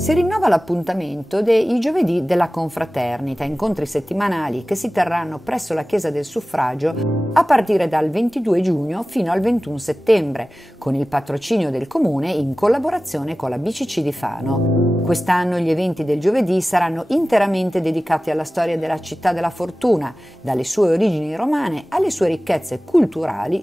Si rinnova l'appuntamento dei giovedì della confraternita, incontri settimanali che si terranno presso la Chiesa del Suffragio a partire dal 22 giugno fino al 21 settembre, con il patrocinio del Comune in collaborazione con la BCC di Fano. Quest'anno gli eventi del giovedì saranno interamente dedicati alla storia della città della fortuna, dalle sue origini romane alle sue ricchezze culturali,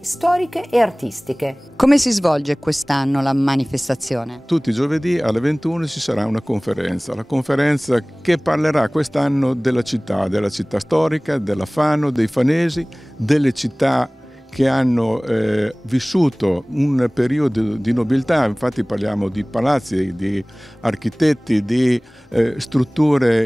storiche e artistiche. Come si svolge quest'anno la manifestazione? Tutti i giovedì alle 21 ci sarà una conferenza, la conferenza che parlerà quest'anno della città, della città storica, della Fano, dei fanesi, delle città che hanno eh, vissuto un periodo di nobiltà, infatti parliamo di palazzi, di architetti, di eh, strutture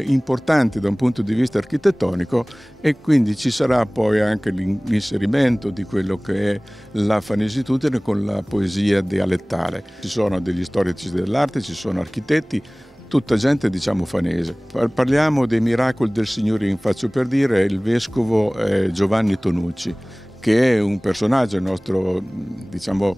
importanti da un punto di vista architettonico e quindi ci sarà poi anche l'inserimento di quello che è la fanesitudine con la poesia dialettale. Ci sono degli storici dell'arte, ci sono architetti, tutta gente diciamo fanese. Parliamo dei miracoli del Signorin, faccio per dire il vescovo eh, Giovanni Tonucci che è un personaggio, il nostro diciamo,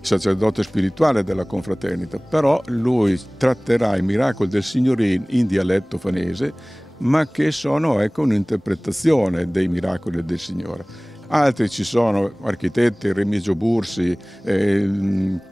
sacerdote spirituale della confraternita, però lui tratterà i miracoli del Signorin in dialetto fanese, ma che sono ecco, un'interpretazione dei miracoli del Signore. Altri ci sono architetti, Remigio Bursi, eh,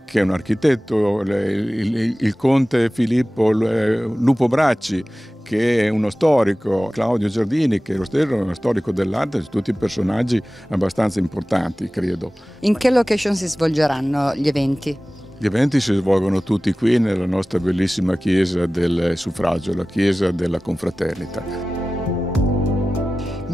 che è un architetto, il, il, il conte Filippo eh, Lupo Bracci, che è uno storico, Claudio Giardini, che è lo stesso uno storico dell'arte, tutti personaggi abbastanza importanti, credo. In che location si svolgeranno gli eventi? Gli eventi si svolgono tutti qui nella nostra bellissima chiesa del suffragio, la chiesa della confraternita.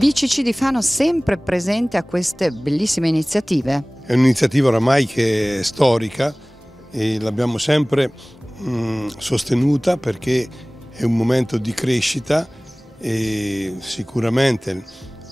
BCC di Fano sempre presente a queste bellissime iniziative? È un'iniziativa oramai che è storica e l'abbiamo sempre mh, sostenuta perché è un momento di crescita e sicuramente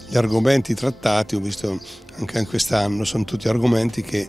gli argomenti trattati, ho visto anche quest'anno, sono tutti argomenti che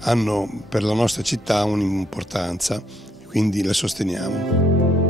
hanno per la nostra città un'importanza, quindi le sosteniamo.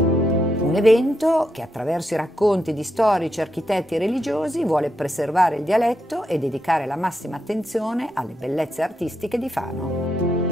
Un evento che attraverso i racconti di storici, architetti e religiosi vuole preservare il dialetto e dedicare la massima attenzione alle bellezze artistiche di Fano.